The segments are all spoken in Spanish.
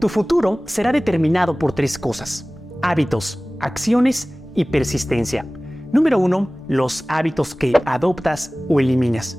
Tu futuro será determinado por tres cosas. Hábitos, acciones y persistencia. Número uno, los hábitos que adoptas o eliminas.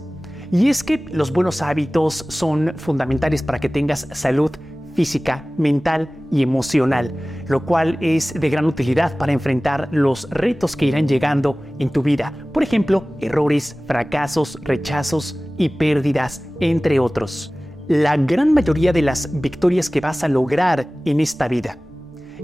Y es que los buenos hábitos son fundamentales para que tengas salud física, mental y emocional, lo cual es de gran utilidad para enfrentar los retos que irán llegando en tu vida. Por ejemplo, errores, fracasos, rechazos y pérdidas, entre otros. La gran mayoría de las victorias que vas a lograr en esta vida,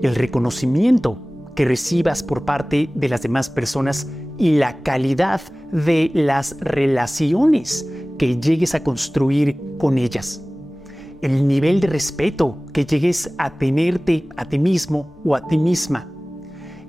el reconocimiento que recibas por parte de las demás personas y la calidad de las relaciones que llegues a construir con ellas. El nivel de respeto que llegues a tenerte a ti mismo o a ti misma,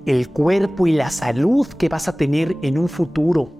el cuerpo y la salud que vas a tener en un futuro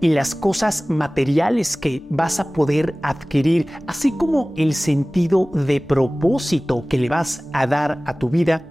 y las cosas materiales que vas a poder adquirir, así como el sentido de propósito que le vas a dar a tu vida,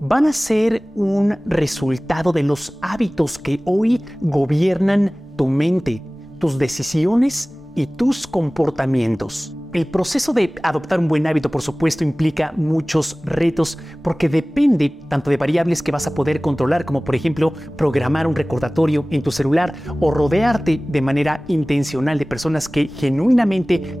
van a ser un resultado de los hábitos que hoy gobiernan tu mente, tus decisiones y tus comportamientos. El proceso de adoptar un buen hábito, por supuesto, implica muchos retos porque depende tanto de variables que vas a poder controlar, como por ejemplo programar un recordatorio en tu celular o rodearte de manera intencional de personas que genuinamente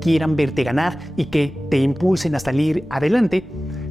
quieran verte ganar y que te impulsen a salir adelante,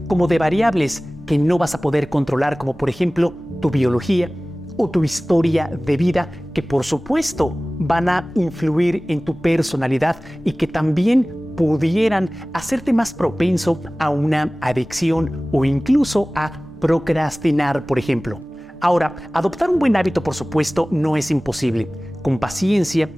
como de variables que no vas a poder controlar, como por ejemplo tu biología o tu historia de vida, que por supuesto van a influir en tu personalidad y que también pudieran hacerte más propenso a una adicción o incluso a procrastinar, por ejemplo. Ahora, adoptar un buen hábito, por supuesto, no es imposible. Con paciencia,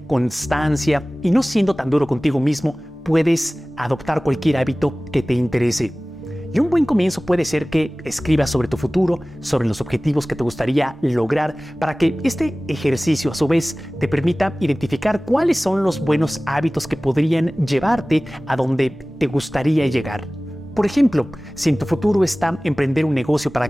constancia y no siendo tan duro contigo mismo, puedes adoptar cualquier hábito que te interese. Y un buen comienzo puede ser que escribas sobre tu futuro, sobre los objetivos que te gustaría lograr, para que este ejercicio a su vez te permita identificar cuáles son los buenos hábitos que podrían llevarte a donde te gustaría llegar. Por ejemplo, si en tu futuro está emprender un negocio para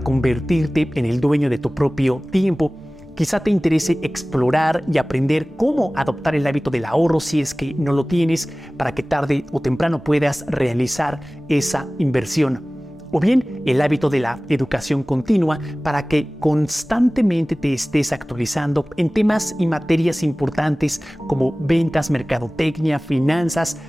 convertirte en el dueño de tu propio tiempo, quizá te interese explorar y aprender cómo adoptar el hábito del ahorro si es que no lo tienes, para que tarde o temprano puedas realizar esa inversión o bien el hábito de la educación continua para que constantemente te estés actualizando en temas y materias importantes como ventas, mercadotecnia, finanzas,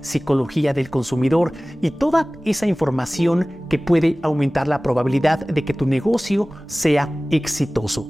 psicología del consumidor y toda esa información que puede aumentar la probabilidad de que tu negocio sea exitoso.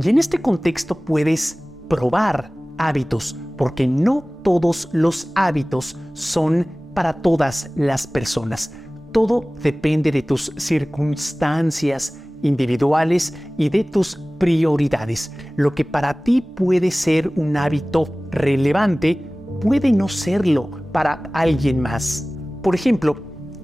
Y en este contexto puedes probar hábitos porque no todos los hábitos son para todas las personas. Todo depende de tus circunstancias individuales y de tus prioridades. Lo que para ti puede ser un hábito relevante puede no serlo para alguien más. Por ejemplo,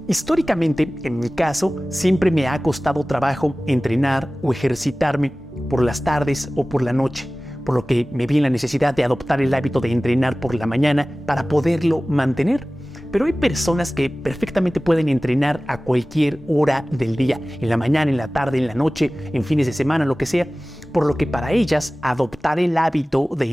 históricamente, en mi caso, siempre me ha costado trabajo entrenar o ejercitarme por las tardes o por la noche, por lo que me vi en la necesidad de adoptar el hábito de entrenar por la mañana para poderlo mantener. Pero hay personas que perfectamente pueden entrenar a cualquier hora del día, en la mañana, en la tarde, en la noche, en fines de semana, lo que sea, por lo que para ellas adoptar el hábito de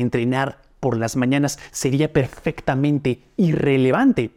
entrenar por las mañanas sería perfectamente irrelevante.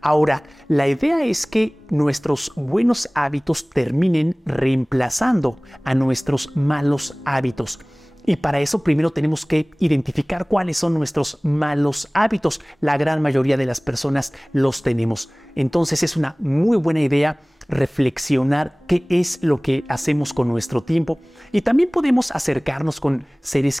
Ahora, la idea es que nuestros buenos hábitos terminen reemplazando a nuestros malos hábitos. Y para eso primero tenemos que identificar cuáles son nuestros malos hábitos. La gran mayoría de las personas los tenemos. Entonces es una muy buena idea reflexionar qué es lo que hacemos con nuestro tiempo y también podemos acercarnos con seres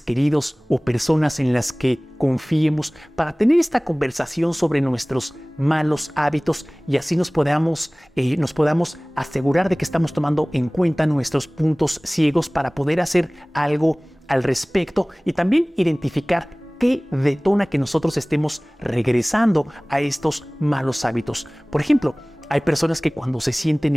queridos o personas en las que confiemos para tener esta conversación sobre nuestros malos hábitos y así nos podamos, eh, nos podamos asegurar de que estamos tomando en cuenta nuestros puntos ciegos para poder hacer algo al respecto y también identificar qué detona que nosotros estemos regresando a estos malos hábitos. Por ejemplo, hay personas que cuando se sienten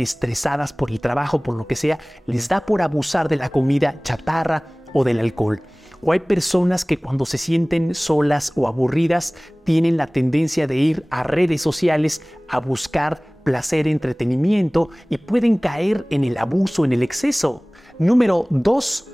estresadas por el trabajo, por lo que sea, les da por abusar de la comida chatarra o del alcohol. O hay personas que cuando se sienten solas o aburridas tienen la tendencia de ir a redes sociales a buscar placer, entretenimiento y pueden caer en el abuso, en el exceso. Número 2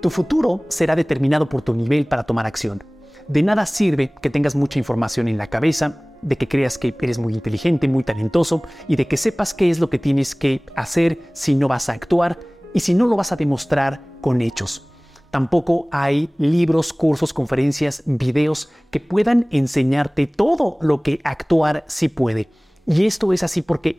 tu futuro será determinado por tu nivel para tomar acción. De nada sirve que tengas mucha información en la cabeza, de que creas que eres muy inteligente, muy talentoso y de que sepas qué es lo que tienes que hacer si no vas a actuar y si no lo vas a demostrar con hechos. Tampoco hay libros, cursos, conferencias, videos que puedan enseñarte todo lo que actuar sí puede. Y esto es así porque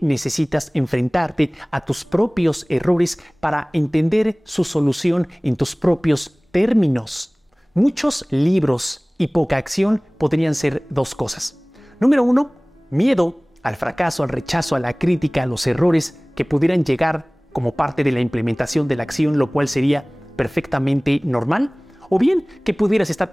necesitas enfrentarte a tus propios errores para entender su solución en tus propios términos. Muchos libros y poca acción podrían ser dos cosas. Número uno, miedo al fracaso, al rechazo, a la crítica, a los errores que pudieran llegar como parte de la implementación de la acción, lo cual sería perfectamente normal. O bien que pudieras estar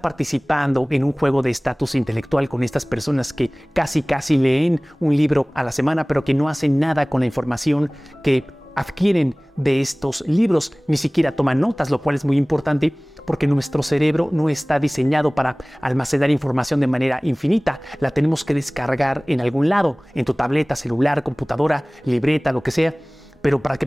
participando en un juego de estatus intelectual con estas personas que casi casi leen un libro a la semana, pero que no hacen nada con la información que adquieren de estos libros, ni siquiera toman notas, lo cual es muy importante porque nuestro cerebro no está diseñado para almacenar información de manera infinita. La tenemos que descargar en algún lado, en tu tableta, celular, computadora, libreta, lo que sea pero para que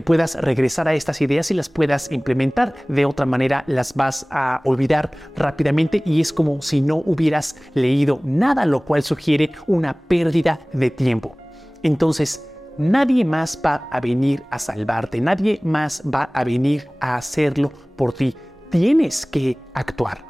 puedas regresar a estas ideas y las puedas implementar. De otra manera las vas a olvidar rápidamente y es como si no hubieras leído nada, lo cual sugiere una pérdida de tiempo. Entonces, nadie más va a venir a salvarte, nadie más va a venir a hacerlo por ti. Tienes que actuar.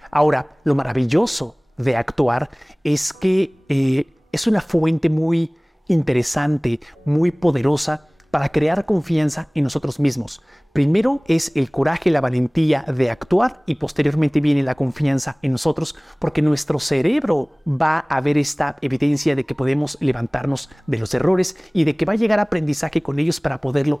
Ahora, lo maravilloso de actuar es que eh, es una fuente muy interesante, muy poderosa para crear confianza en nosotros mismos. Primero es el coraje, la valentía de actuar y posteriormente viene la confianza en nosotros porque nuestro cerebro va a ver esta evidencia de que podemos levantarnos de los errores y de que va a llegar aprendizaje con ellos para poderlo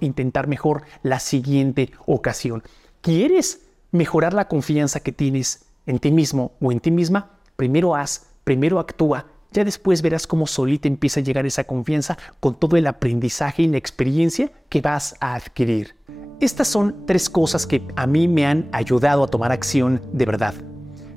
intentar mejor la siguiente ocasión. ¿Quieres mejorar la confianza que tienes en ti mismo o en ti misma? Primero haz, primero actúa ya después verás cómo solita empieza a llegar esa confianza con todo el aprendizaje y la experiencia que vas a adquirir. Estas son tres cosas que a mí me han ayudado a tomar acción de verdad.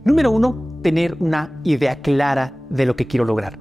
Número uno, tener una idea clara de lo que quiero lograr.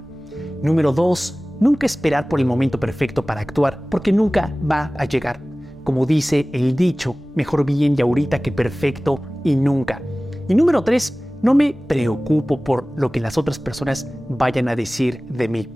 Número dos, nunca esperar por el momento perfecto para actuar, porque nunca va a llegar. Como dice el dicho, mejor bien y ahorita que perfecto y nunca. Y número tres, no me preocupo por lo que las otras personas vayan a decir de mí.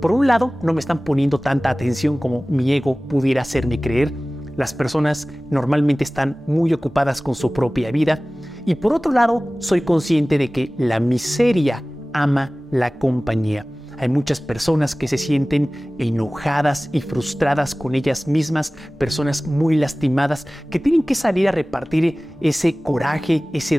Por un lado, no me están poniendo tanta atención como mi ego pudiera hacerme creer. Las personas normalmente están muy ocupadas con su propia vida. Y por otro lado, soy consciente de que la miseria ama la compañía. Hay muchas personas que se sienten enojadas y frustradas con ellas mismas, personas muy lastimadas que tienen que salir a repartir ese coraje, ese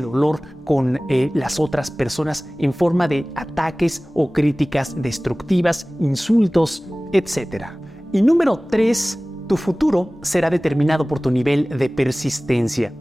dolor con eh, las otras personas en forma de ataques o críticas destructivas, insultos, etc. Y número 3, tu futuro será determinado por tu nivel de persistencia.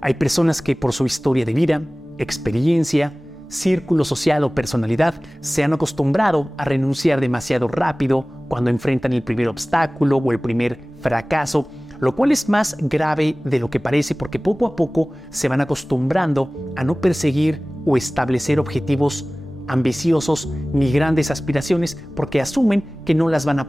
Hay personas que por su historia de vida, experiencia, círculo social o personalidad se han acostumbrado a renunciar demasiado rápido cuando enfrentan el primer obstáculo o el primer fracaso, lo cual es más grave de lo que parece porque poco a poco se van acostumbrando a no perseguir o establecer objetivos ambiciosos ni grandes aspiraciones porque asumen que no las van a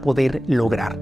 poder lograr.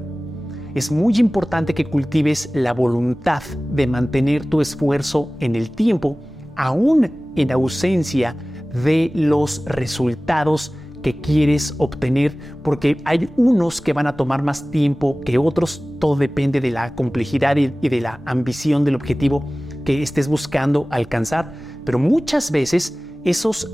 Es muy importante que cultives la voluntad de mantener tu esfuerzo en el tiempo, aún en ausencia de los resultados que quieres obtener, porque hay unos que van a tomar más tiempo que otros, todo depende de la complejidad y de la ambición del objetivo que estés buscando alcanzar, pero muchas veces esos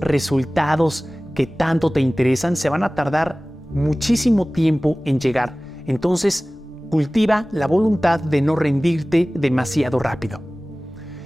resultados que tanto te interesan se van a tardar muchísimo tiempo en llegar. Entonces, cultiva la voluntad de no rendirte demasiado rápido.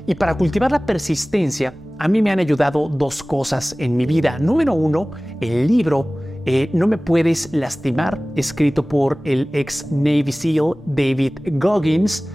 Y para cultivar la persistencia, a mí me han ayudado dos cosas en mi vida. Número uno, el libro eh, No me puedes lastimar, escrito por el ex Navy SEAL David Goggins.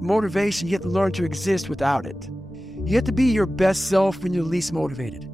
Motivation, you have to learn to exist without it. You have to be your best self when you're least motivated.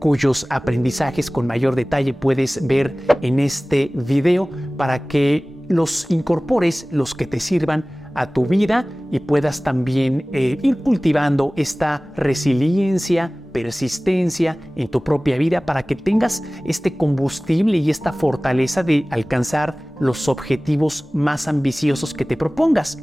Cuyos aprendizajes con mayor detalle puedes ver en este video para que los incorpores, los que te sirvan a tu vida y puedas también eh, ir cultivando esta resiliencia, persistencia en tu propia vida para que tengas este combustible y esta fortaleza de alcanzar los objetivos más ambiciosos que te propongas.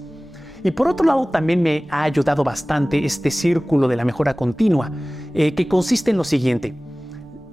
Y por otro lado, también me ha ayudado bastante este círculo de la mejora continua, eh, que consiste en lo siguiente.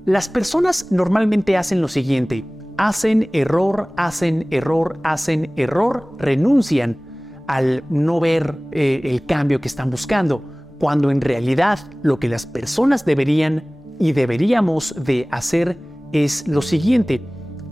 Las personas normalmente hacen lo siguiente. Hacen error, hacen error, hacen error, renuncian al no ver eh, el cambio que están buscando, cuando en realidad lo que las personas deberían y deberíamos de hacer es lo siguiente,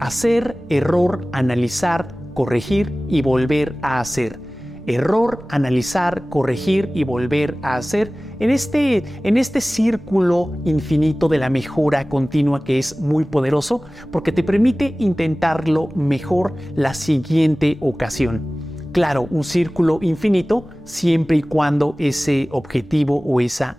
hacer, error, analizar, corregir y volver a hacer error, analizar, corregir y volver a hacer en este, en este círculo infinito de la mejora continua que es muy poderoso porque te permite intentarlo mejor la siguiente ocasión. Claro, un círculo infinito siempre y cuando ese objetivo o esa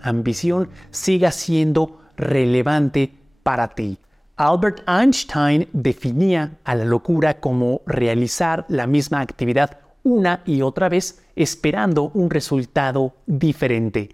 ambición siga siendo relevante para ti. Albert Einstein definía a la locura como realizar la misma actividad una y otra vez esperando un resultado diferente.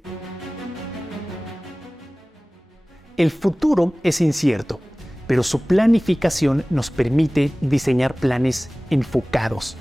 El futuro es incierto, pero su planificación nos permite diseñar planes enfocados,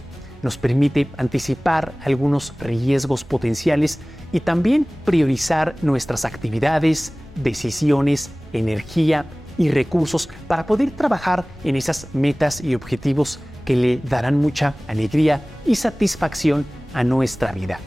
nos permite anticipar algunos riesgos potenciales y también priorizar nuestras actividades, decisiones, energía y recursos para poder trabajar en esas metas y objetivos que le darán mucha alegría y satisfacción a nuestra vida.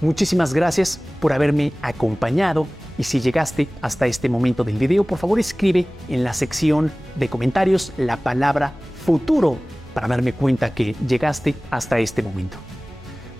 Muchísimas gracias por haberme acompañado y si llegaste hasta este momento del video, por favor escribe en la sección de comentarios la palabra futuro para darme cuenta que llegaste hasta este momento.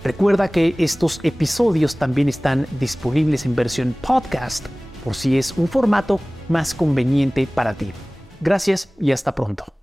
Recuerda que estos episodios también están disponibles en versión podcast por si es un formato más conveniente para ti. Gracias y hasta pronto.